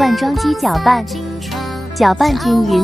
灌装机搅拌，搅拌均匀，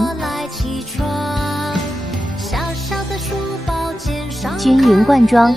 均匀灌装，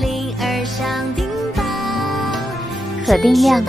可定量，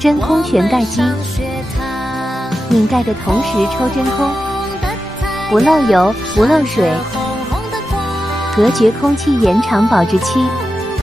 真空全盖机，拧盖的同时抽真空，不漏油不漏水，隔绝空气，延长保质期。